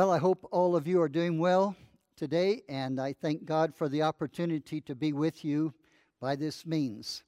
Well, I hope all of you are doing well today, and I thank God for the opportunity to be with you by this means.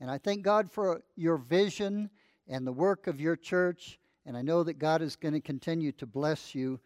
And I thank God for your vision and the work of your church, and I know that God is going to continue to bless you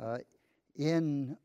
uh, in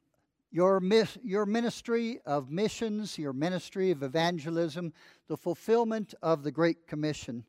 your, your ministry of missions, your ministry of evangelism, the fulfillment of the Great Commission.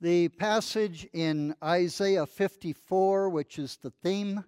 The passage in Isaiah 54, which is the theme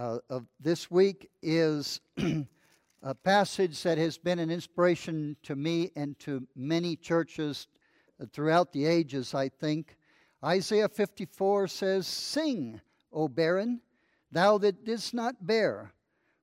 uh, of this week, is a passage that has been an inspiration to me and to many churches throughout the ages, I think. Isaiah 54 says, Sing, O barren, thou that didst not bear.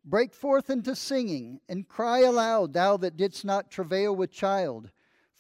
Break forth into singing, and cry aloud, thou that didst not travail with child.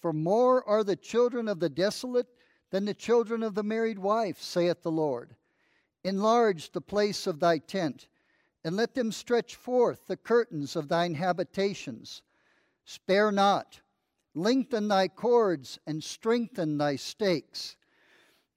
For more are the children of the desolate than the children of the married wife, saith the Lord. Enlarge the place of thy tent, and let them stretch forth the curtains of thine habitations. Spare not, lengthen thy cords, and strengthen thy stakes.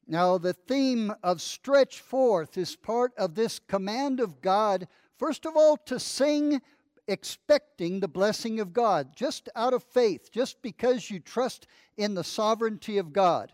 Now, the theme of stretch forth is part of this command of God, first of all, to sing expecting the blessing of God, just out of faith, just because you trust in the sovereignty of God.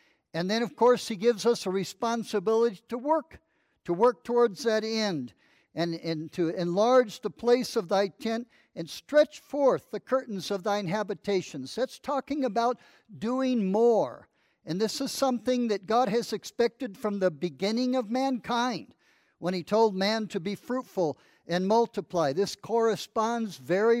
And then, of course, he gives us a responsibility to work, to work towards that end, and, and to enlarge the place of thy tent and stretch forth the curtains of thine habitations. That's talking about doing more. And this is something that God has expected from the beginning of mankind when he told man to be fruitful and multiply. This corresponds very,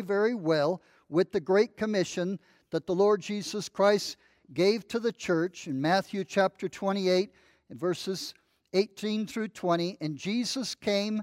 very well with the Great Commission that the Lord Jesus Christ gave to the church in Matthew chapter 28 and verses 18 through 20. And Jesus came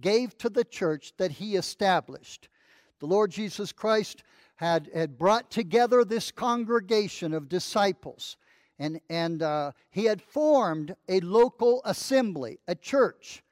gave to the church that he established. The Lord Jesus Christ had, had brought together this congregation of disciples, and, and uh, he had formed a local assembly, a church.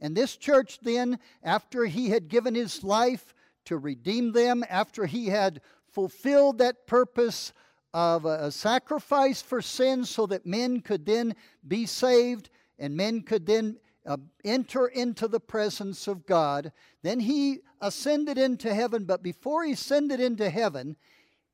And this church, then, after he had given his life to redeem them, after he had fulfilled that purpose of a, sacrifice for sin so that men could then be saved and men could then uh, enter into the presence of God. Then he ascended into heaven, but before he ascended into heaven,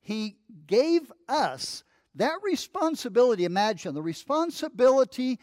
he gave us that responsibility. Imagine the responsibility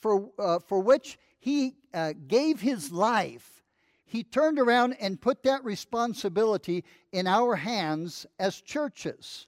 for, uh, for which he uh, gave his life. He turned around and put that responsibility in our hands as churches.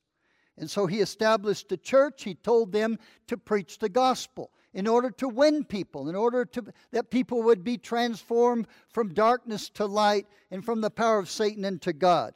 And so he established a church. He told them to preach the gospel in order to win people, in order to, that people would be transformed from darkness to light and from the power of Satan into God.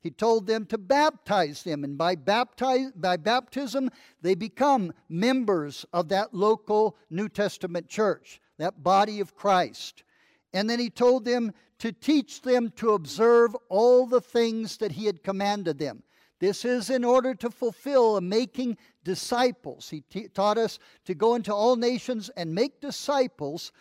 He told them to baptize them, and by, baptize, by baptism, they become members of that local New Testament church, that body of Christ. And then he told them to teach them to observe all the things that he had commanded them. This is in order to fulfill making disciples. He t- taught us to go into all nations and make disciples.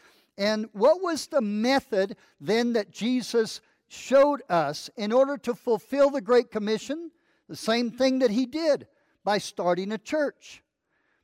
And what was the method then that Jesus showed us in order to fulfill the Great Commission? The same thing that he did by starting a church,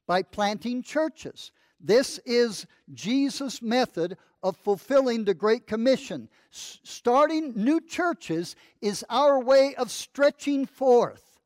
by planting churches. This is Jesus' method of fulfilling the Great Commission. S- starting new churches is our way of stretching forth.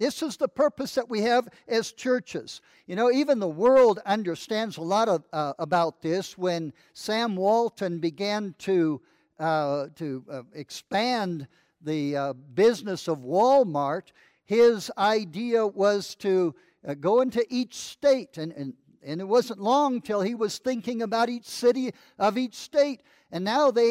This is the purpose that we have as churches. You know, even the world understands a lot of, uh, about this when Sam Walton began to, uh, to uh, expand the uh, business of Walmart. His idea was to uh, go into each state and, and and it wasn't long till he was thinking about each city of each state. And now they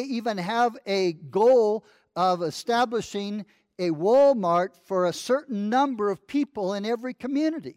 even have a goal of establishing a Walmart for a certain number of people in every community.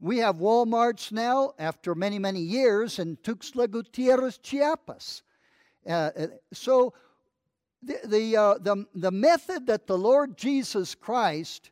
We have Walmarts now, after many, many years, in Tuxtla Gutierrez, Chiapas. Uh, uh so the, the, uh, the, the method that the Lord Jesus Christ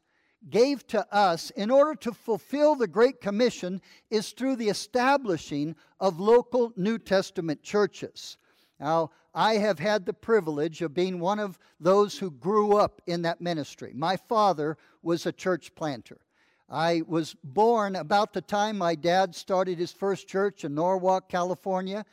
gave to us in order to fulfill the Great Commission is through the establishing of local New Testament churches. Now, I have had the privilege of being one of those who grew up in that ministry. My father was a church planter. I was born about the time my dad started his first church in Norwalk, California.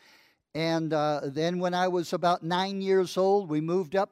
And uh, then, when I was about nine years old, we moved up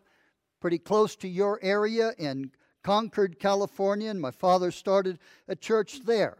pretty close to your area in Concord, California, and my father started a church there.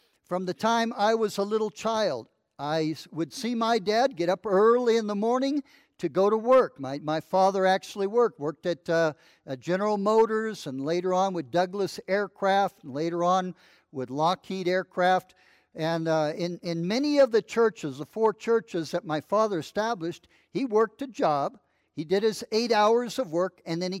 From the time I was a little child, I would see my dad get up early in the morning to go to work. My, my father actually worked, worked at uh, General Motors and later on with Douglas Aircraft and later on with Lockheed Aircraft. And uh, in, in many of the churches, the four churches that my father established, he worked a job. He did his eight hours of work, and then he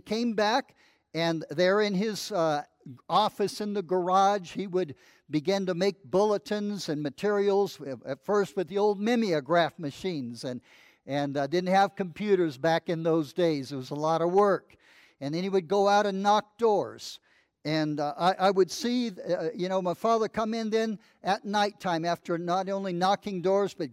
came back, and there in his uh, office in the garage, he would begin to make bulletins and materials, at first with the old mimeograph machines. And, and uh, didn't have computers back in those days. It was a lot of work. And then he would go out and knock doors. And uh, I, I, would see, uh, you know, my father come in then at nighttime after not only knocking doors, but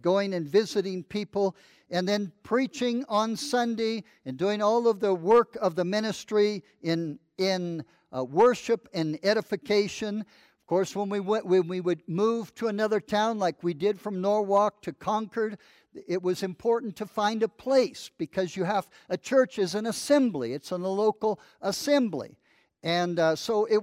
going and visiting people and then preaching on Sunday and doing all of the work of the ministry in, in uh, worship and edification. Of course, when we, went, when we would move to another town, like we did from Norwalk to Concord, it was important to find a place because you have a church is an assembly, it's in a local assembly. And uh, so it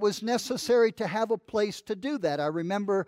was necessary to have a place to do that. I remember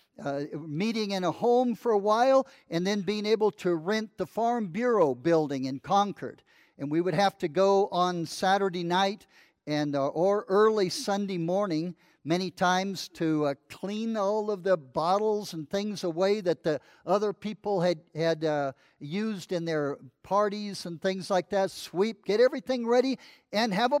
uh, meeting in a home for a while and then being able to rent the Farm Bureau building in Concord. And we would have to go on Saturday night and uh, or early Sunday morning many times to uh, clean all of the bottles and things away that the other people had, had uh, used in their parties and things like that, sweep, get everything ready, and have a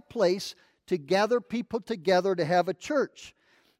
place to gather people together to have a church.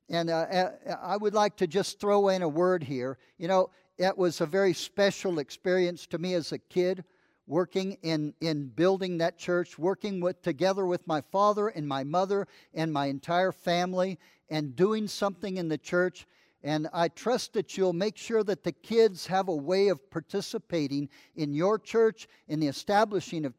And uh, I would like to just throw in a word here. You know, it was a very special experience to me as a kid working in, in building that church, working with, together with my father and my mother and my entire family, and doing something in the church. And I trust that you'll make sure that the kids have a way of participating in your church, in the establishing of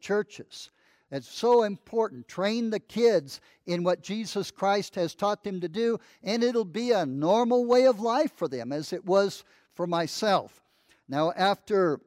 churches. It's so important. Train the kids in what Jesus Christ has taught them to do, and it'll be a normal way of life for them, as it was for myself. Now, after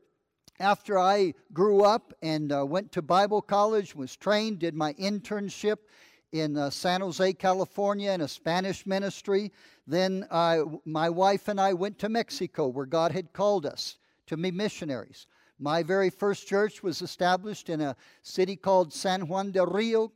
after I grew up and uh, went to Bible college, was trained, did my internship in uh, San Jose, California, in a Spanish ministry. Then uh, my wife and I went to Mexico, where God had called us to be missionaries. My very first church was established in a city called San Juan del Rio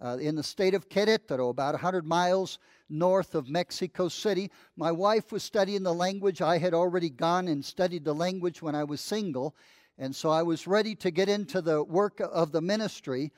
uh, in the state of Querétaro, about 100 miles north of Mexico City. My wife was studying the language. I had already gone and studied the language when I was single. And so I was ready to get into the work of the ministry.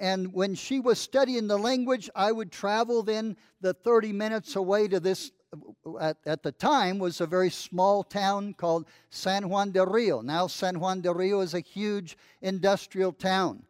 And when she was studying the language, I would travel then the 30 minutes away to this, at, at the time, was a very small town called San Juan del Rio. Now, San Juan del Rio is a huge industrial town.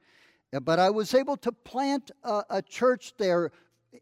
But I was able to plant a, a church there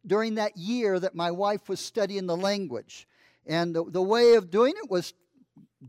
during that year that my wife was studying the language. And the, the way of doing it was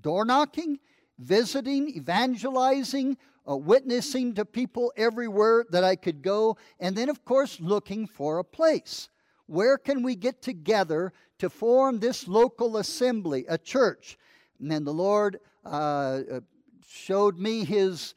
door knocking visiting, evangelizing, uh, witnessing to people everywhere that I could go, and then, of course, looking for a place. Where can we get together to form this local assembly, a church? And then the Lord uh, uh showed me His,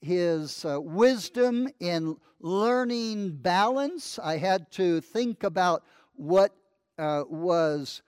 his uh, wisdom in learning balance. I had to think about what uh, was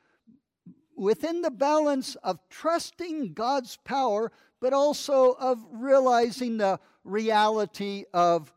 within the balance of trusting God's power, but also of realizing the reality of,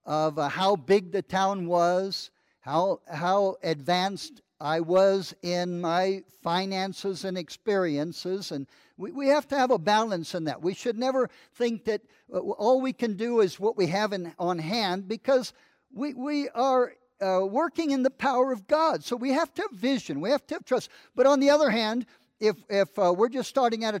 of uh, how big the town was, how, how advanced I was in my finances and experiences. And we, we have to have a balance in that. We should never think that uh, all we can do is what we have in, on hand because we, we are uh, working in the power of God. So we have to have vision, we have to have trust. But on the other hand, if, if uh, we're just starting out a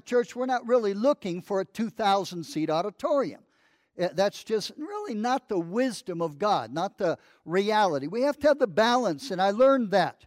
church, we're not really looking for a 2,000 seat auditorium. Uh, that's just really not the wisdom of God, not the reality. We have to have the balance, and I learned that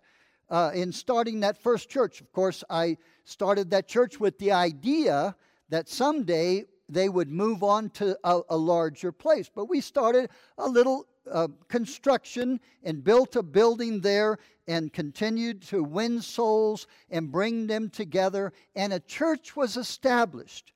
uh, in starting that first church. Of course, I started that church with the idea that someday they would move on to a, a larger place. But we started a little uh, construction and built a building there and continued to win souls and bring them together. And a church was established.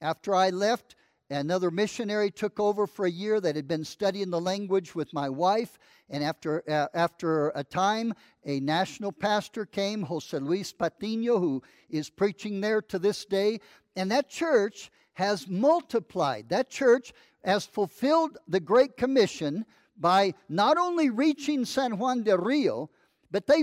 After I left, another missionary took over for a year that had been studying the language with my wife. And after, uh, after a time, a national pastor came, Jose Luis Patino, who is preaching there to this day. And that church has multiplied. That church has fulfilled the Great Commission by not only reaching San Juan de Rio, but they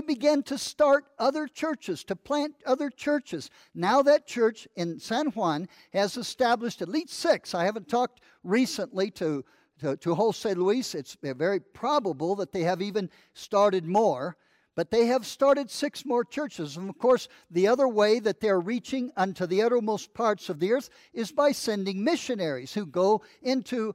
began to start other churches, to plant other churches. Now, that church in San Juan has established at least six. I haven't talked recently to, to, to Jose Luis. It's very probable that they have even started more. But they have started six more churches. And of course, the other way that they're reaching unto the uttermost parts of the earth is by sending missionaries who go into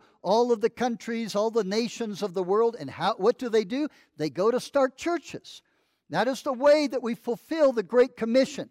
all of the countries, all the nations of the world. And how, what do they do? They go to start churches. That is the way that we fulfill the Great Commission.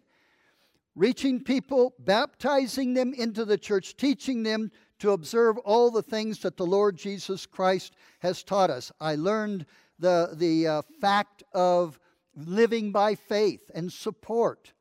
Reaching people, baptizing them into the church, teaching them to observe all the things that the Lord Jesus Christ has taught us. I learned the, the uh, fact of living by faith and support.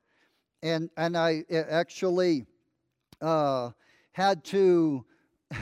And, and I uh, actually uh, had to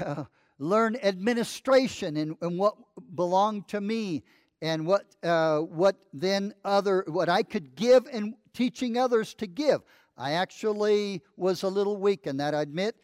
uh, learn administration and, and what belonged to me and what, uh, what then other, what I could give and teaching others to give. I actually was a little weak in that, I admit.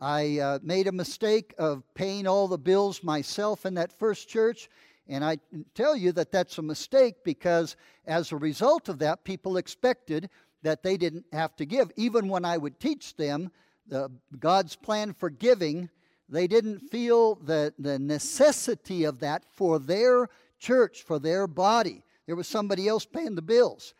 I uh, made a mistake of paying all the bills myself in that first church, and I tell you that that's a mistake because as a result of that, people expected that they didn't have to give. Even when I would teach them the, God's plan for giving, they didn't feel the, the necessity of that for their church, for their body. There was somebody else paying the bills.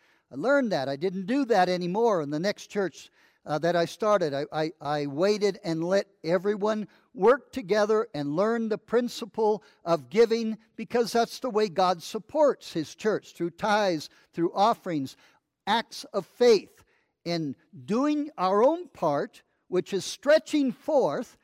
I learned that. I didn't do that anymore in the next church uh, that I started. I, I, I waited and let everyone work together and learn the principle of giving because that's the way God supports His church through tithes, through offerings, acts of faith, and doing our own part, which is stretching forth,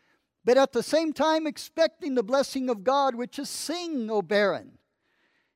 but at the same time expecting the blessing of God, which is sing, O barren.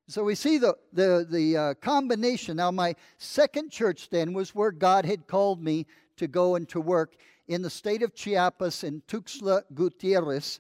So we see the, the, the uh, combination. Now, my second church then was where God had called me to go and to work in the state of Chiapas in Tuxtla Gutierrez,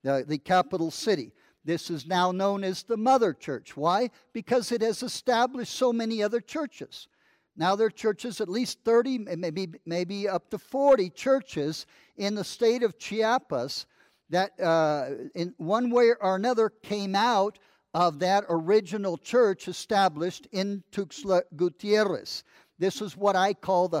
uh, the capital city. This is now known as the Mother Church. Why? Because it has established so many other churches. Now there are churches, at least 30, maybe, maybe up to 40 churches in the state of Chiapas that, uh, in one way or another, came out of that original church established in Tuxtla Gutierrez. This is what I call the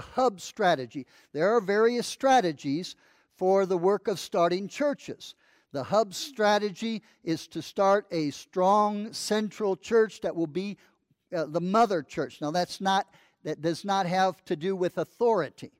hub strategy. There are various strategies for the work of starting churches. The hub strategy is to start a strong central church that will be uh, the mother church. Now that's not that does not have to do with authority.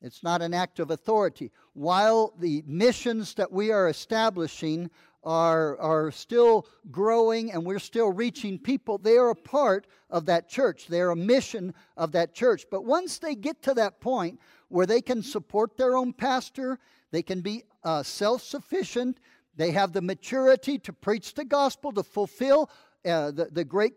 It's not an act of authority. While the missions that we are establishing are, are still growing and we're still reaching people, they are a part of that church. They're a mission of that church. But once they get to that point where they can support their own pastor, they can be uh, self sufficient, they have the maturity to preach the gospel, to fulfill uh, the, the Great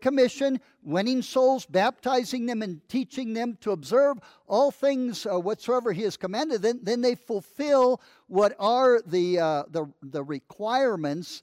Commission, winning souls, baptizing them, and teaching them to observe all things uh, whatsoever He has commanded, then, then they fulfill what are the, uh, the, the requirements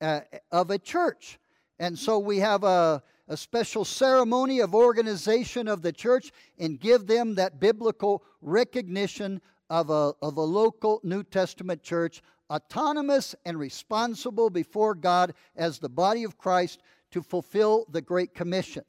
uh, of a church. And so we have a, a special ceremony of organization of the church and give them that biblical recognition of a, of a local New Testament church, autonomous and responsible before God as the body of Christ to fulfill the Great Commission.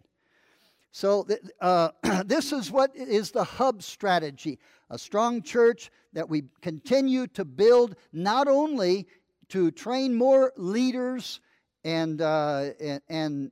So, uh, this is what is the hub strategy a strong church that we continue to build not only to train more leaders and, uh, and,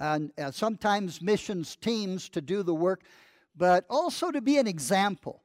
and, uh, sometimes missions teams to do the work, but also to be an example.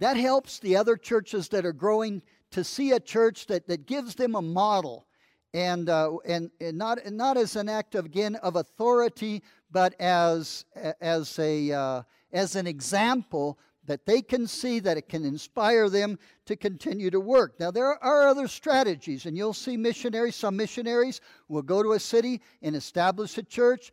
That helps the other churches that are growing to see a church that, that gives them a model and, uh, and, and, not, not as an act of, again of authority, but as, as, a, uh, as an example that they can see that it can inspire them to continue to work. Now, there are other strategies, and you'll see missionaries, some missionaries will go to a city and establish a church,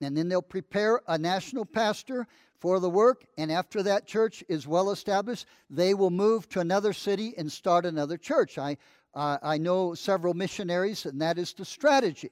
and then they'll prepare a national pastor for the work, and after that church is well established, they will move to another city and start another church. I, uh, I know several missionaries, and that is the strategy.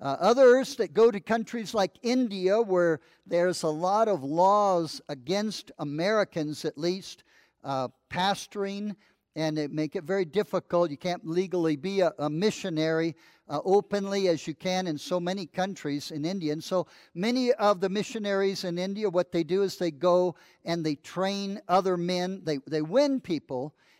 Uh, others that go to countries like India, where there's a lot of laws against Americans, at least, uh, pastoring, and it make it very difficult. You can't legally be a, a missionary uh, openly as you can in so many countries in India. And so many of the missionaries in India, what they do is they go and they train other men. They, they win people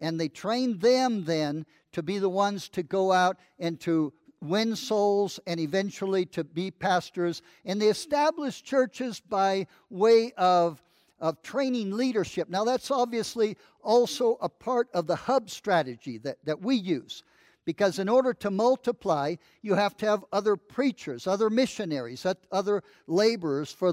and they train them then to be the ones to go out and to win souls and eventually to be pastors. And they establish churches by way of of training leadership. Now, that's obviously also a part of the hub strategy that, that we use. Because in order to multiply, you have to have other preachers, other missionaries, other laborers for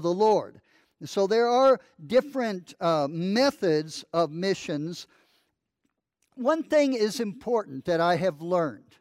the Lord. So there are different uh, methods of missions. One thing is important that I have learned.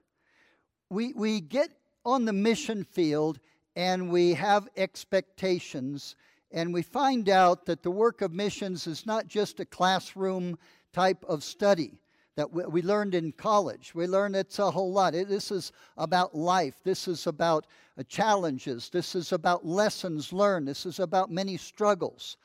We, we get on the mission field and we have expectations and we find out that the work of missions is not just a classroom type of study that we learned in college. We learn it's a whole lot. This is about life. This is about uh, challenges. This is about lessons learned. This is about many struggles.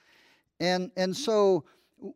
And, and so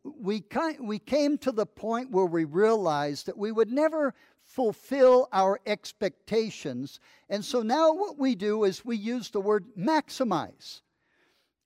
we, we came to the point where we realized that we would never fulfill our expectations. And so now what we do is we use the word maximize.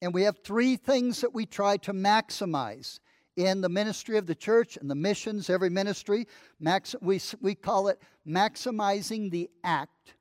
And we have three things that we try to maximize in the ministry of the church and the missions, every ministry. Max, we, we call it maximizing the act,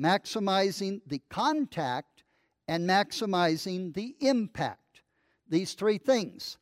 maximizing the contact, and maximizing the impact. These three things.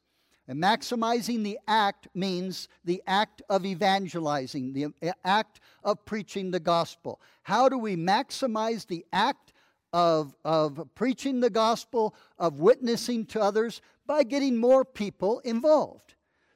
And maximizing the act means the act of evangelizing, the act of preaching the gospel. How do we maximize the act of, of preaching the gospel, of witnessing to others by getting more people involved.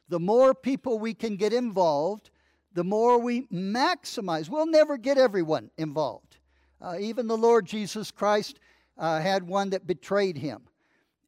The more people we can get involved, the more we maximize. We'll never get everyone involved. Uh, even the Lord Jesus Christ uh, had one that betrayed him.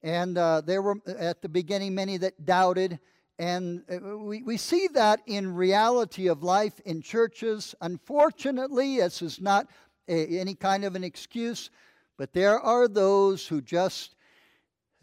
And uh, there were at the beginning many that doubted. And uh, we, we see that in reality of life in churches. Unfortunately, this is not a, any kind of an excuse. But there are those who just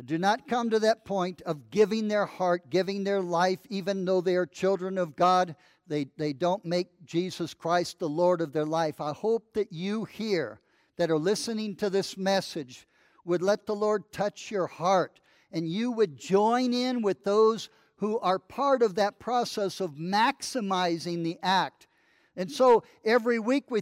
do not come to that point of giving their heart, giving their life, even though they are children of God. They, they don't make Jesus Christ the Lord of their life. I hope that you here that are listening to this message would let the Lord touch your heart and you would join in with those who are part of that process of maximizing the act. And so every week we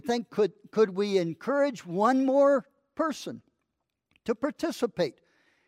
think, could, could we encourage one more person to participate.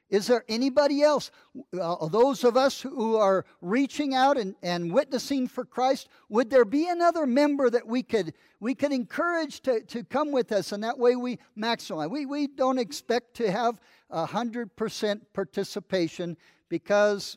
Is there anybody else? Uh, those of us who are reaching out and, and witnessing for Christ, would there be another member that we could we could encourage to, to come with us and that way we maximize? We, we don't expect to have a hundred percent participation because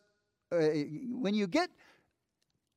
uh, when you get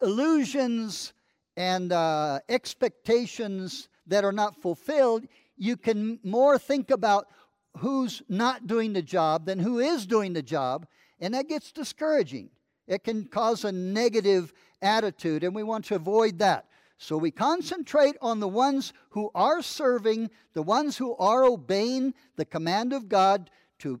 illusions and uh, expectations that are not fulfilled, you can more think about who's not doing the job than who is doing the job, and that gets discouraging. It can cause a negative attitude, and we want to avoid that. So we concentrate on the ones who are serving, the ones who are obeying the command of God to,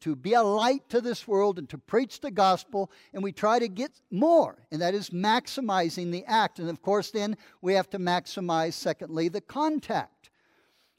to be a light to this world and to preach the gospel, and we try to get more, and that is maximizing the act. And of course, then we have to maximize, secondly, the contact.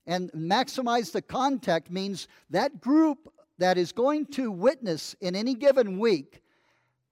And maximize the contact means that group that is going to witness in any given week,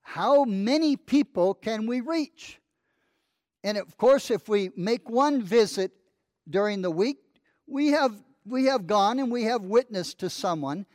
how many people can we reach? And of course, if we make one visit during the week, we have, we have gone and we have witnessed to someone.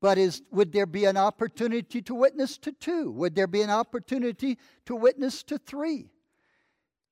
But is, would there be an opportunity to witness to two? Would there be an opportunity to witness to three?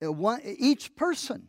uh, one, each person.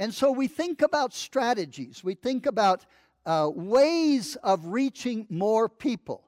And so we think about strategies, we think about uh, ways of reaching more people.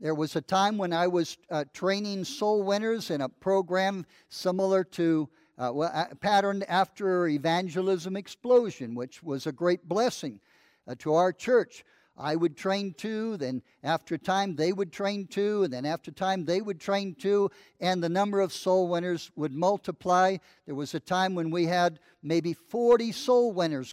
There was a time when I was uh, training soul winners in a program similar to, uh, well, patterned after Evangelism Explosion, which was a great blessing uh, to our church. I would train two, then after time they would train two, and then after time they would train two, and the number of soul winners would multiply. There was a time when we had maybe 40 soul winners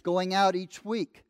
going out each week.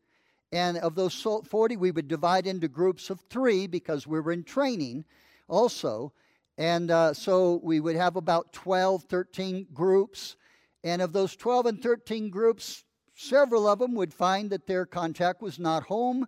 And of those 40, we would divide into groups of three because we were in training also. And uh, so we would have about 12, 13 groups. And of those 12 and 13 groups, several of them would find that their contact was not home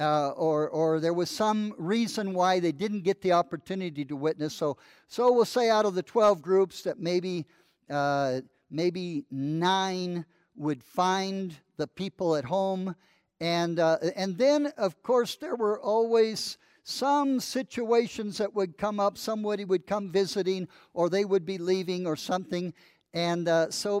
uh, or, or there was some reason why they didn't get the opportunity to witness. So, so we'll say out of the 12 groups that maybe, uh, maybe nine would find the people at home. And, uh, and then, of course, there were always some situations that would come up. Somebody would come visiting, or they would be leaving, or something. And uh, so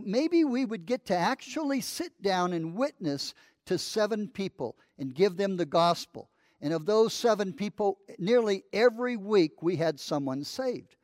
maybe we would get to actually sit down and witness to seven people and give them the gospel. And of those seven people, nearly every week we had someone saved.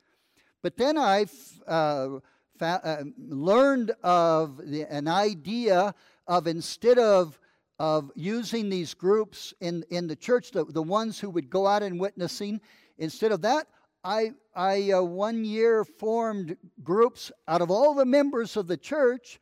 But then I uh, uh, learned of the, an idea of instead of of using these groups in, in the church, the, the ones who would go out and witnessing, instead of that, I, I uh, one year formed groups out of all the members of the church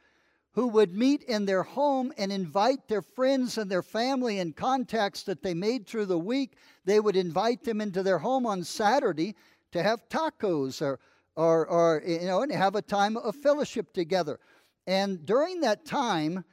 who would meet in their home and invite their friends and their family and contacts that they made through the week. They would invite them into their home on Saturday to have tacos or, or, or you know, and have a time of fellowship together. And during that time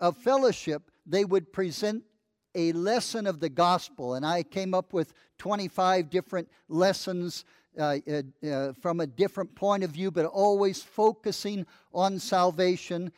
of fellowship, they would present a lesson of the gospel. And I came up with 25 different lessons uh, uh, uh, from a different point of view, but always focusing on salvation.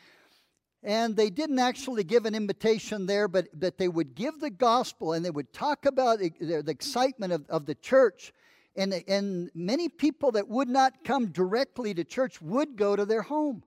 And they didn't actually give an invitation there, but, but they would give the gospel and they would talk about the, the excitement of, of the church. And, and many people that would not come directly to church would go to their home.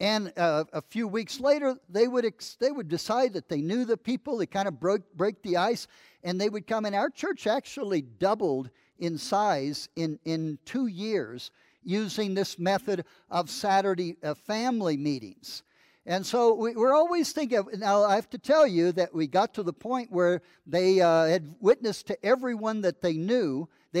And uh, a few weeks later, they would, ex- they would decide that they knew the people, they kind of broke, break the ice, and they would come. And our church actually doubled in size in, in two years using this method of Saturday uh, family meetings. And so we, are always thinking, of, now I have to tell you that we got to the point where they uh, had witnessed to everyone that they knew. They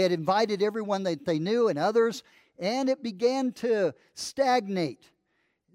had invited everyone that they knew and others, and it began to stagnate.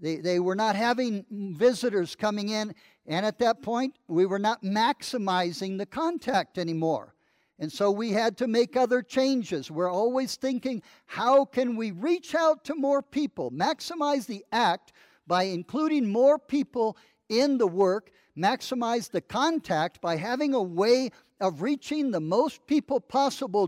They, they were not having visitors coming in, and at that point, we were not maximizing the contact anymore. And so we had to make other changes. We're always thinking, how can we reach out to more people, maximize the act by including more people in the work, maximize the contact by having a way of reaching the most people possible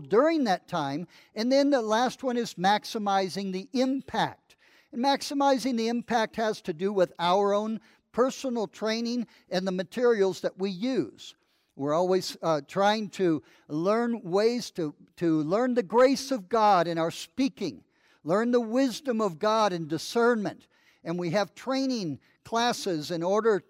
during that time. And then the last one is maximizing the impact. And maximizing the impact has to do with our own personal training and the materials that we use. We're always uh, trying to learn ways to, to learn the grace of God in our speaking, learn the wisdom of God in discernment, and we have training classes in order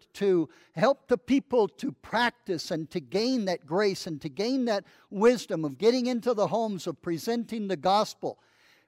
to help the people to practice and to gain that grace and to gain that wisdom of getting into the homes, of presenting the gospel,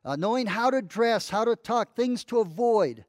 uh, knowing how to dress, how to talk, things to avoid.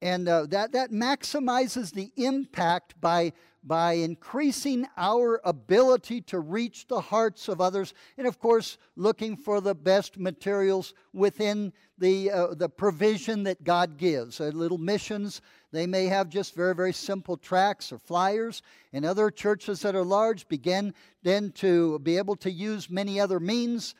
And uh, that, that maximizes the impact by by increasing our ability to reach the hearts of others, and of course, looking for the best materials within the, uh, the provision that God gives. Uh, little missions, they may have just very, very simple tracts or flyers, and other churches that are large begin then to be able to use many other means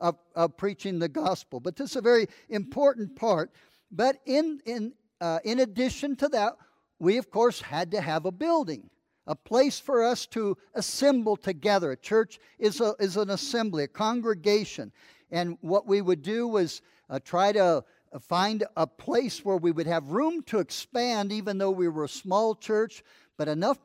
of, of preaching the gospel. But this is a very important part. But in, in, uh, in addition to that, we of course had to have a building a place for us to assemble together. A church is, a, is an assembly, a congregation. And what we would do was uh, try to uh, find a place where we would have room to expand, even though we were a small church, but enough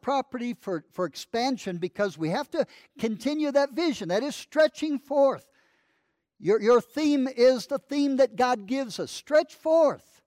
property for, for expansion because we have to continue that vision. That is stretching forth. Your, your theme is the theme that God gives us stretch forth.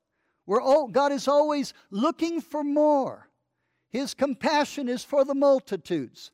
We're all, God is always looking for more. His compassion is for the multitudes.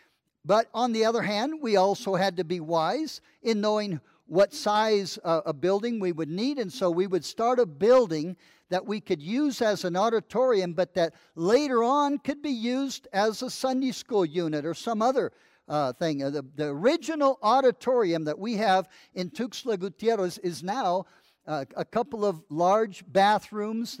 But on the other hand, we also had to be wise in knowing what size uh, a building we would need. And so we would start a building that we could use as an auditorium, but that later on could be used as a Sunday school unit or some other uh, thing. Uh, the, the original auditorium that we have in Tuxtla Gutierrez is now uh, a couple of large bathrooms,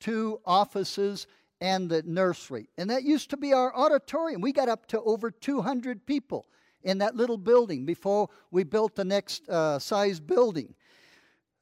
two offices, and the nursery. And that used to be our auditorium. We got up to over 200 people in that little building before we built the next uh, size building.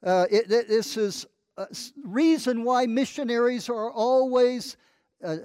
Uh, it, it, this is a reason why missionaries are always uh,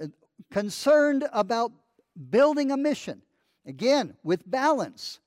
concerned about building a mission. Again, with balance.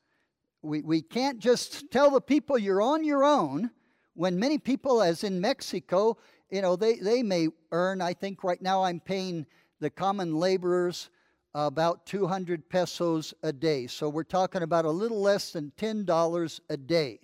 We, we can't just tell the people you're on your own when many people, as in Mexico, you know, they, they may earn, I think right now I'm paying the common laborers about 200 pesos a day. So we're talking about a little less than $10 a day.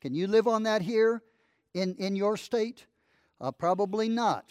Can you live on that here in, in your state? Uh, probably not.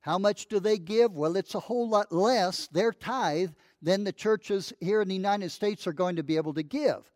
How much do they give? Well, it's a whole lot less, their tithe, than the churches here in the United States are going to be able to give.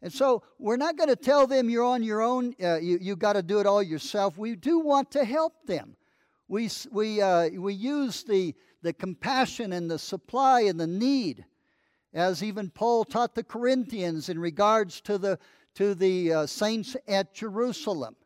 And so we're not going to tell them you're on your own, uh, you, you got to do it all yourself. We do want to help them. We, we, uh, we use the, the compassion and the supply and the need, as even Paul taught the Corinthians in regards to the, to the uh, saints at Jerusalem.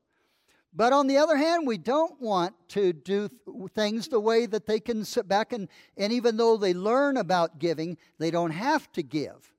But on the other hand, we don't want to do things the way that they can sit back and, and even though they learn about giving, they don't have to give.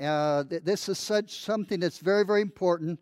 Uh, th- this is such something that's very, very important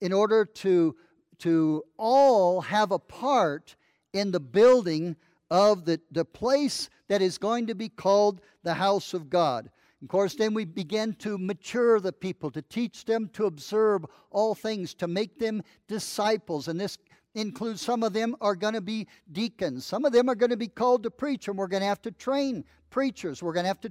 in order to, to all have a part in the building of the, the place that is going to be called the house of God. Of course, then we begin to mature the people, to teach them to observe all things, to make them disciples. And this includes some of them are going to be deacons, some of them are going to be called to preach, and we're going to have to train preachers. We're going to have to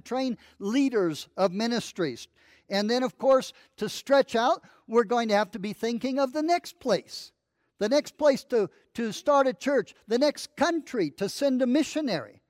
train leaders of ministries. And then, of course, to stretch out, we're going to have to be thinking of the next place, the next place to, to start a church, the next country to send a missionary.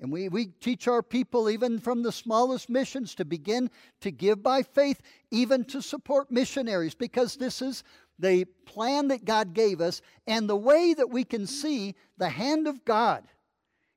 And we, we teach our people, even from the smallest missions, to begin to give by faith, even to support missionaries, because this is the plan that God gave us and the way that we can see the hand of God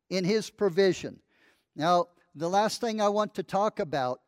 in His provision. Now, the last thing I want to talk about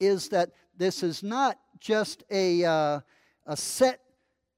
is that this is not just a, uh, a set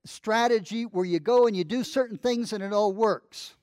strategy where you go and you do certain things and it all works.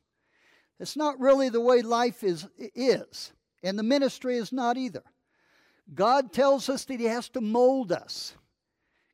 It's not really the way life is, is, and the ministry is not either. God tells us that He has to mold us.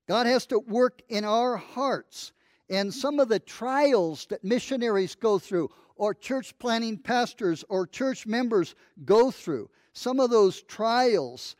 God has to work in our hearts. And some of the trials that missionaries go through, or church planting pastors, or church members go through, some of those trials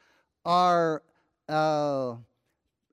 are uh,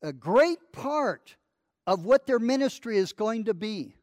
a great part of what their ministry is going to be.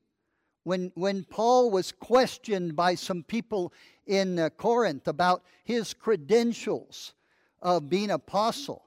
When, when Paul was questioned by some people in uh, Corinth about his credentials of being apostle,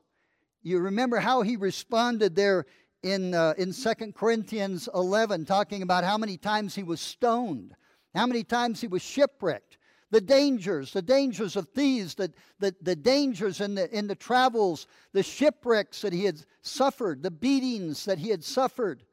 you remember how he responded there in, uh, in 2 Corinthians 11, talking about how many times he was stoned, how many times he was shipwrecked, the dangers, the dangers of thieves, the, the, the dangers in the, in the travels, the shipwrecks that he had suffered, the beatings that he had suffered,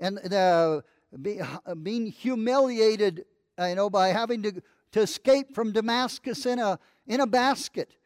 and the, be, being humiliated, uh, you know, by having to, to escape from Damascus in a, in a basket.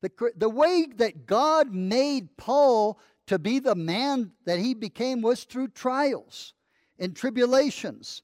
The, the way that God made Paul to be the man that he became was through trials and tribulations.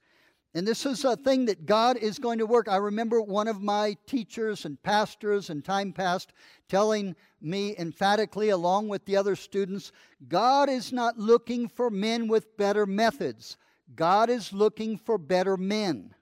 And this is a thing that God is going to work. I remember one of my teachers and pastors in time past telling me emphatically, along with the other students, God is not looking for men with better methods. God is looking for better men.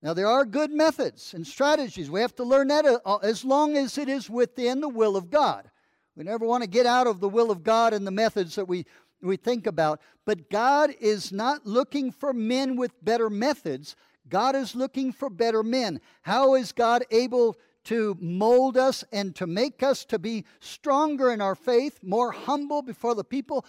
Now, there are good methods and strategies. We have to learn that uh, as long as it is within the will of God. We never want to get out of the will of God and the methods that we we think about. But God is not looking for men with better methods. God is looking for better men. How is God able to mold us and to make us to be stronger in our faith, more humble before the people,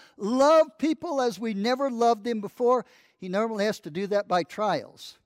love people as we never loved them before. He normally has to do that by trials.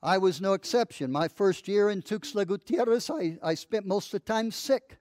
I was no exception. My first year in Tuxtla Gutierrez, I, I spent most of the time sick.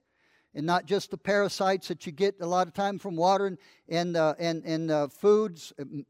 And not just the parasites that you get a lot of time from water and, and, uh, and, and uh, foods, um,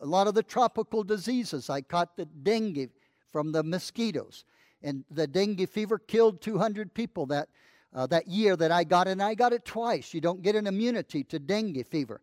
a lot of the tropical diseases. I caught the dengue from the mosquitoes. And the dengue fever killed 200 people that, uh, that year that I got it, and I got it twice. You don't get an immunity to dengue fever.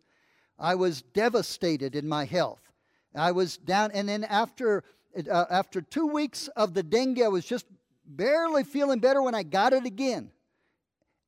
I was devastated in my health. I was down, and then after uh, after two weeks of the dengue, I was just barely feeling better when I got it again.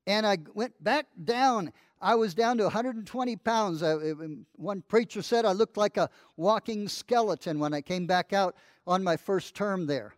And I went back down. I was down to 120 pounds. Uh, one preacher said I looked like a walking skeleton when I came back out on my first term there.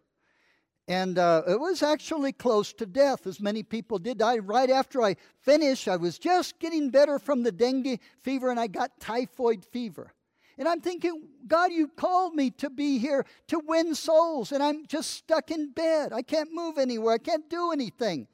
And uh, it was actually close to death, as many people did. Right after I finished, I was just getting better from the dengue fever, and I got typhoid fever. And I'm thinking, God, you called me to be here to win souls, and I'm just stuck in bed. I can't move anywhere, I can't do anything.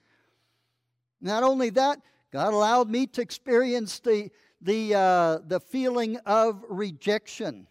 Not only that, God allowed me to experience the, the, uh, the feeling of rejection.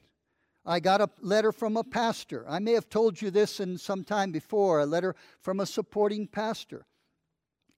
I got a letter from a pastor. I may have told you this in some time before, a letter from a supporting pastor.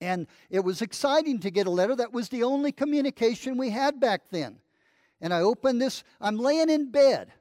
And it was exciting to get a letter. That was the only communication we had back then and I opened this. I'm laying in bed,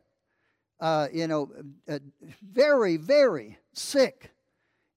uh, you know, uh, very, very sick.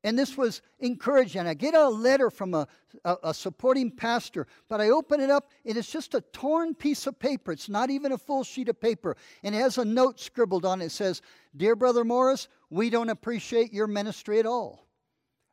And this was encouraging. I get a letter from a, a, a, supporting pastor, but I open it up and it's just a torn piece of paper. It's not even a full sheet of paper. And it has a note scribbled on it. It says, Dear Brother Morris, we don't appreciate your ministry at all.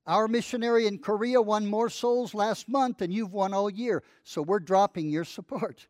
Our missionary in Korea won more souls last month than you've won all year, so we're dropping your support.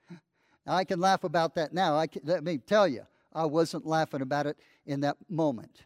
I can laugh about that now. I can, let me tell you, I wasn't laughing about it in that moment.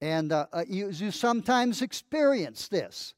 And uh, uh, you, you, sometimes experience this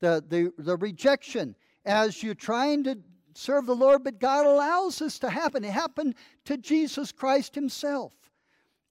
the, the, the rejection as you're trying to serve the Lord, but God allows this to happen. It happened to Jesus Christ Himself.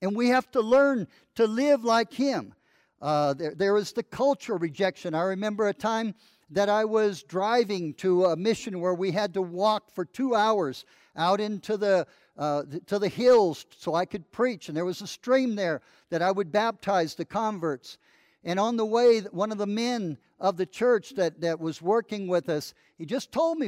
And we have to learn to live like Him. Uh, there, there is the cultural rejection. I remember a time that I was driving to a mission where we had to walk for two hours out into the, uh, to the hills so I could preach. And there was a stream there that I would baptize the converts. And on the way, one of the men of the church that, that was working with us, he just told me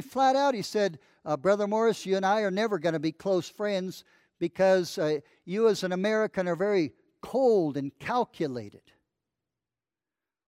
flat out, he said, uh, Brother Morris, you and I are never going to be close friends because uh, you as an American are very cold and calculated.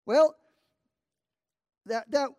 Well, that, that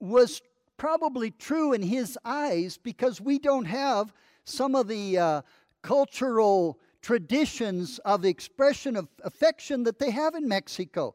was probably true in his eyes because we don't have some of the uh, cultural traditions of expression of affection that they have in Mexico.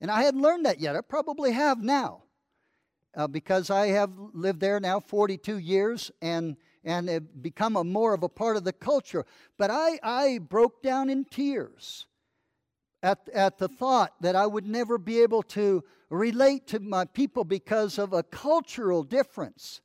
And I hadn't learned that yet. I probably have now uh, because I have lived there now 42 years and and have become a more of a part of the culture. But I, I broke down in tears at, at the thought that I would never be able to relate to my people because of a cultural difference.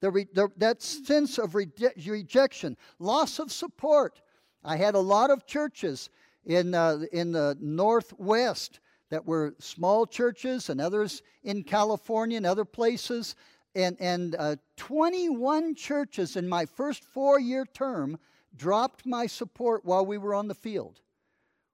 The, re, the, that sense of re, rejection, loss of support. I had a lot of churches in, uh, in the Northwest that were small churches and others in California and other places. And, and uh, 21 churches in my first four year term dropped my support while we were on the field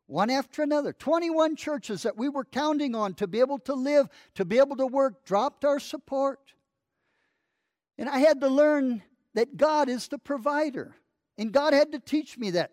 one after another. 21 churches that we were counting on to be able to live, to be able to work, dropped our support. And I had to learn that God is the provider. And God had to teach me that.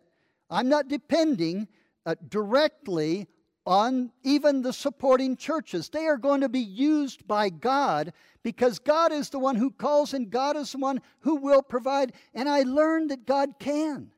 I'm not depending uh, directly on even the supporting churches. They are going to be used by God because God is the one who calls and God is the one who will provide. And I learned that God can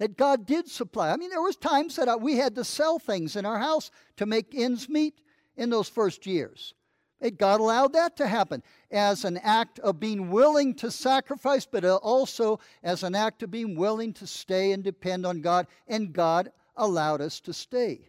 that God did supply. I mean, there was times that uh, we had to sell things in our house to make ends meet in those first years. And God allowed that to happen as an act of being willing to sacrifice, but also as an act of being willing to stay and depend on God. And God allowed us to stay.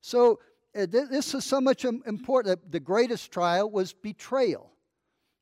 So uh, this is so much important. The greatest trial was betrayal.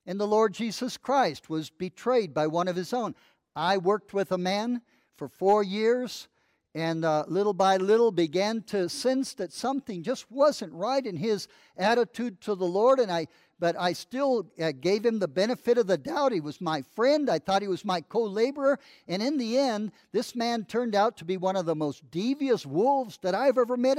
And the Lord Jesus Christ was betrayed by one of his own. I worked with a man for four years, and uh, little by little began to sense that something just wasn't right in his attitude to the Lord. And I, but I still uh, gave him the benefit of the doubt. He was my friend. I thought he was my co-laborer. And in the end, this man turned out to be one of the most devious wolves that I've ever met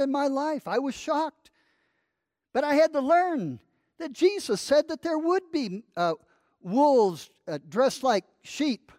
in my life. I was shocked, but I had to learn that Jesus said that there would be uh, wolves uh, dressed like sheep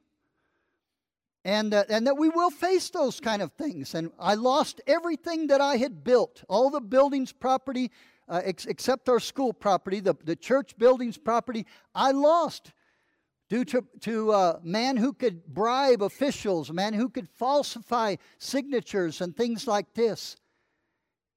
and, uh, and that we will face those kind of things. And I lost everything that I had built, all the buildings, property, uh, ex- except our school property, the, the church buildings property, I lost due to, to a uh, man who could bribe officials, a man who could falsify signatures and things like this.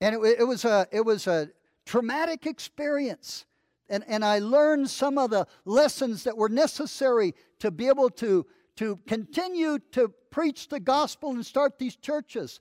And it, it, was, a, it was a traumatic experience. And, and I learned some of the lessons that were necessary to be able to to continue to preach the gospel and start these churches.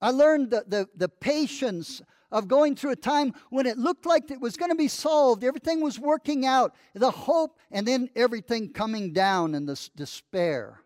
I learned the, the, the patience of going through a time when it looked like it was going to be solved, everything was working out, the hope, and then everything coming down in this despair.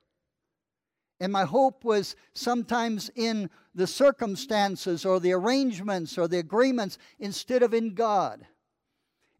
And my hope was sometimes in the circumstances or the arrangements or the agreements instead of in God.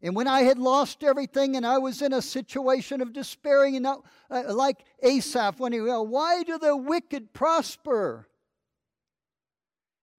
And when I had lost everything and I was in a situation of despairing, and uh, like Asaph, when he, well, why do the wicked prosper?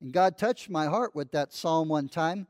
And God touched my heart with that psalm one time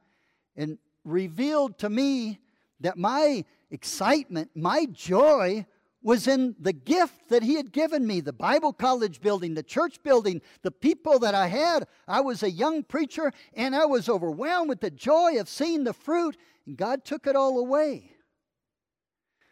and revealed to me that my excitement, my joy was in the gift that He had given me the Bible college building, the church building, the people that I had. I was a young preacher and I was overwhelmed with the joy of seeing the fruit and God took it all away.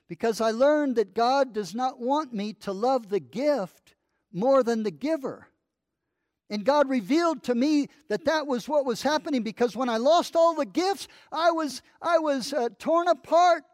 Because I learned that God does not want me to love the gift more than the giver. And God revealed to me that that was what was happening because when I lost all the gifts, I was, I was uh, torn apart.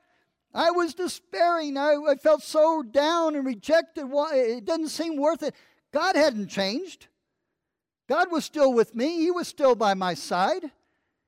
I was despairing. I, I felt so down and rejected. It didn't seem worth it. God hadn't changed. God was still with me. He was still by my side.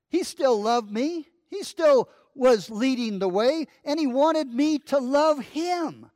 He still loved me. He still was leading the way, and he wanted me to love him,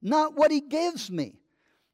not what he gives me.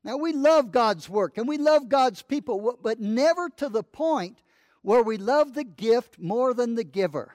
Now, we love God's work and we love God's people, but never to the point where we love the gift more than the giver.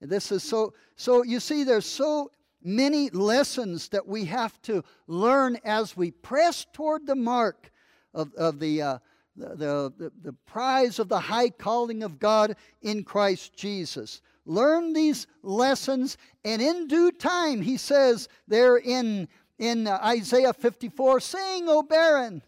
This is so, so you see, there's so many lessons that we have to learn as we press toward the mark of, of the, uh, the, the, the prize of the high calling of God in Christ Jesus. Learn these lessons, and in due time, he says there in, in Isaiah 54, saying, O barren,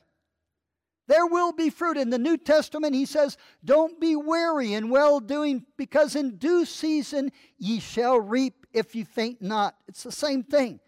there will be fruit. In the New Testament, he says, Don't be weary in well doing, because in due season ye shall reap if ye faint not. It's the same thing.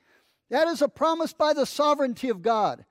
That is a promise by the sovereignty of God.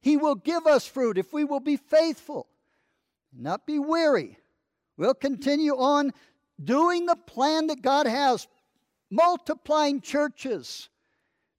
He will give us fruit if we will be faithful not be weary. We'll continue on doing the plan that God has, multiplying churches,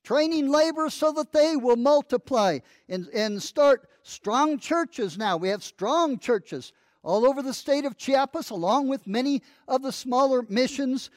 training laborers so that they will multiply and, and start strong churches now. We have strong churches all over the state of Chiapas, along with many of the smaller missions.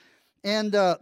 And uh,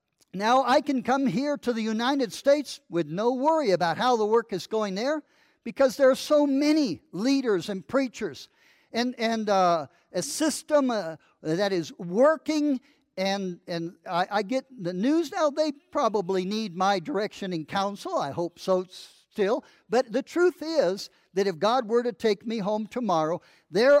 now I can come here to the United States with no worry about how the work is going there because there are so many leaders and preachers and, and uh, a system uh, that is working. And, and I, I get the news now, they probably need my direction and counsel. I hope so still. But the truth is that if God were to take me home tomorrow, there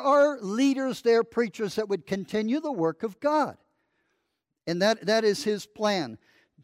are leaders there, preachers that would continue the work of God. And that, that is his plan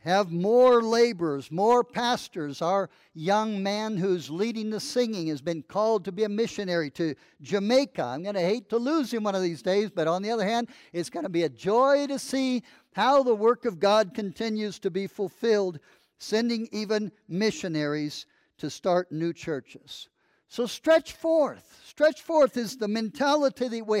have more laborers, more pastors. Our young man who's leading the singing has been called to be a missionary to Jamaica. I'm going to hate to lose him one of these days, but on the other hand, it's going to be a joy to see how the work of God continues to be fulfilled, sending even missionaries to start new churches. So stretch forth. Stretch forth is the mentality that we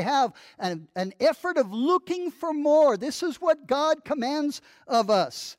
have, an, an effort of looking for more. This is what God commands of us.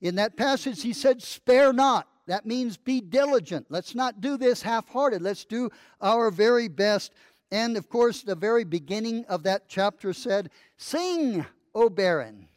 In that passage, he said, Spare not. That means be diligent. Let's not do this half hearted. Let's do our very best. And of course, the very beginning of that chapter said, Sing, O barren.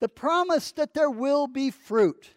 The promise that there will be fruit.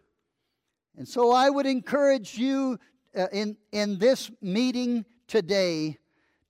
And so I would encourage you uh, in, in this meeting today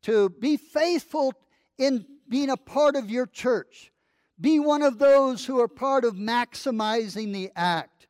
to be faithful in being a part of your church. Be one of those who are part of maximizing the act.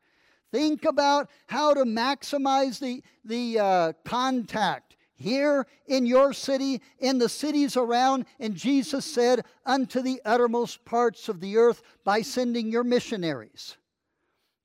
Think about how to maximize the, the uh, contact here in your city, in the cities around. And Jesus said, unto the uttermost parts of the earth by sending your missionaries.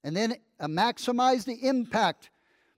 And then uh, maximize the impact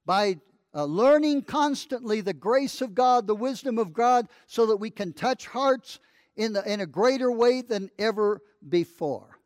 by uh, learning constantly the grace of God, the wisdom of God, so that we can touch hearts in, the, in a greater way than ever before.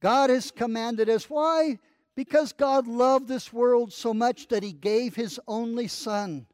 God has commanded us. Why? Because God loved this world so much that He gave His only Son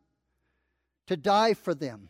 to die for them,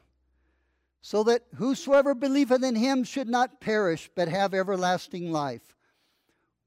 so that whosoever believeth in Him should not perish, but have everlasting life.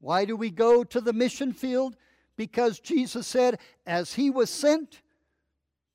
Why do we go to the mission field? Because Jesus said, as He was sent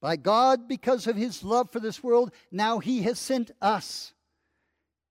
by God because of His love for this world, now He has sent us.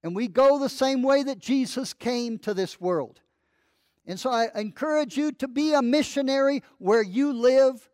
And we go the same way that Jesus came to this world. And so I encourage you to be a missionary where you live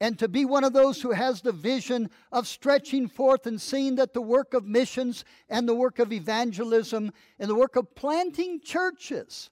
and to be one of those who has the vision of stretching forth and seeing that the work of missions and the work of evangelism and the work of planting churches,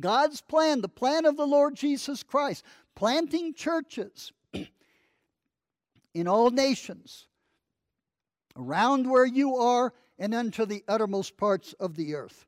God's plan, the plan of the Lord Jesus Christ, planting churches in all nations around where you are and unto the uttermost parts of the earth.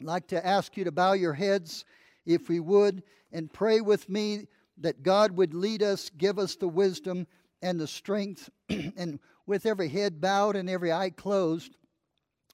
I'd like to ask you to bow your heads, if we would, and pray with me that God would lead us, give us the wisdom and the strength. and with every head bowed and every eye closed,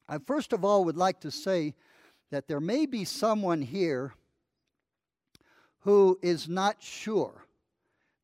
I first of all would like to say that there may be someone here who is not sure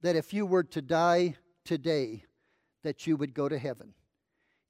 that if you were to die today, that you would go to heaven.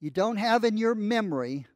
You don't have in your memory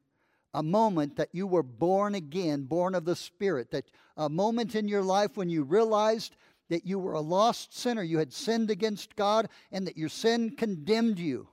a moment that you were born again, born of the Spirit, that a moment in your life when you realized that you were a lost sinner, you had sinned against God, and that your sin condemned you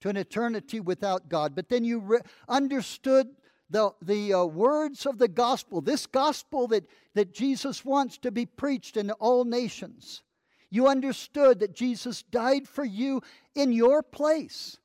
to an eternity without God. But then you re- understood the, the uh, words of the gospel, this gospel that, that Jesus wants to be preached in all nations. You understood that Jesus died for you in your place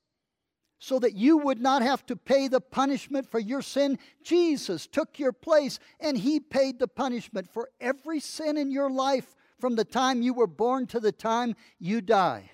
so that you would not have to pay the punishment for your sin. Jesus took your place and he paid the punishment for every sin in your life from the time you were born to the time you die.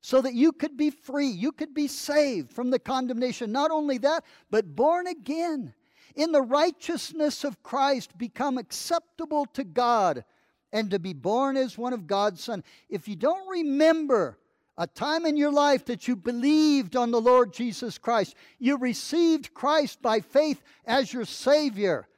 So that you could be free, you could be saved from the condemnation. Not only that, but born again in the righteousness of Christ, become acceptable to God and to be born as one of God's Son. If you don't remember a time in your life that you believed on the Lord Jesus Christ. You received Christ by faith as your Savior.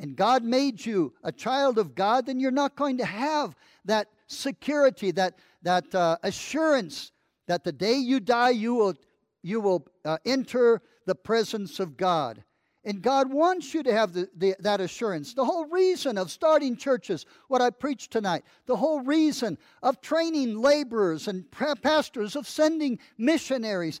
And God made you a child of God, then you're not going to have that security, that, that uh, assurance that the day you die, you will, you will uh, enter the presence of God. And God wants you to have the, the, that assurance. The whole reason of starting churches, what I preached tonight, the whole reason of training laborers and pastors, of sending missionaries,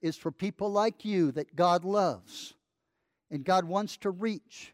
is for people like you that God loves and God wants to reach.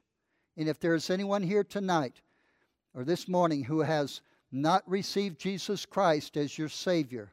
And if there's anyone here tonight or this morning who has not received Jesus Christ as your Savior,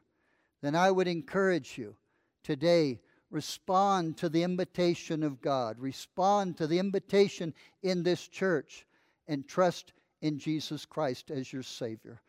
then I would encourage you today respond to the invitation of God, respond to the invitation in this church, and trust in Jesus Christ as your Savior.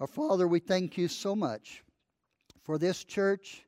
Our Father, we thank you so much for this church,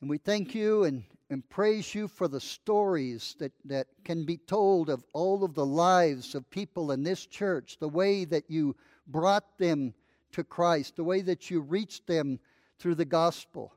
and we thank you and, and praise you for the stories that, that can be told of all of the lives of people in this church, the way that you brought them to Christ, the way that you reached them through the gospel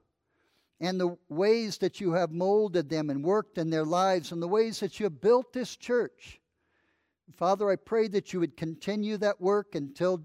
and the ways that you have molded them and worked in their lives and the ways that you have built this church. Father, I pray that you would continue that work until,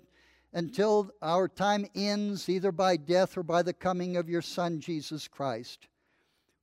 until our time ends, either by death or by the coming of your Son, Jesus Christ.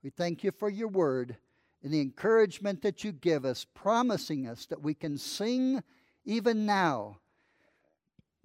We thank you for your word and the encouragement that you give us, promising us that we can sing even now,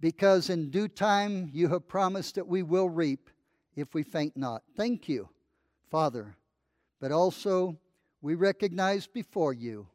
because in due time you have promised that we will reap if we faint not. Thank you, Father. But also, we recognize before you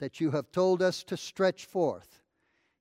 that you have told us to stretch forth.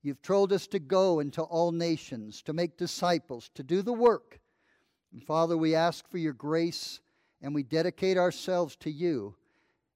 You've told us to go into all nations, to make disciples, to do the work. And Father, we ask for your grace and we dedicate ourselves to you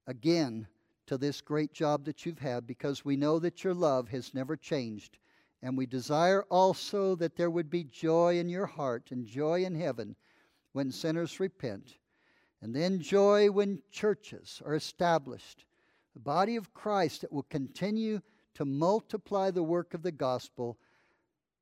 again to this great job that you've had because we know that your love has never changed. And we desire also that there would be joy in your heart and joy in heaven when sinners repent. And then joy when churches are established, the body of Christ that will continue to multiply the work of the gospel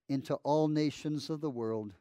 into all nations of the world.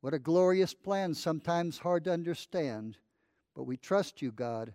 What a glorious plan, sometimes hard to understand, but we trust you, God.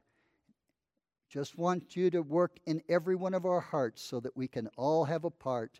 Just want you to work in every one of our hearts so that we can all have a part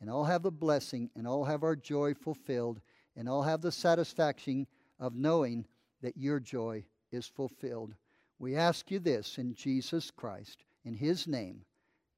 and all have the blessing and all have our joy fulfilled and all have the satisfaction of knowing that your joy is fulfilled. We ask you this in Jesus Christ. In his name,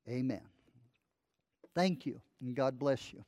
amen. Thank you, and God bless you.